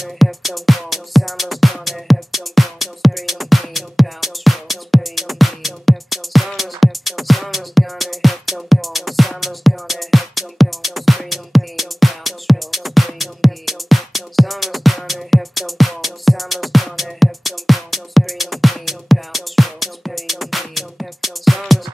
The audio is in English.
I have done.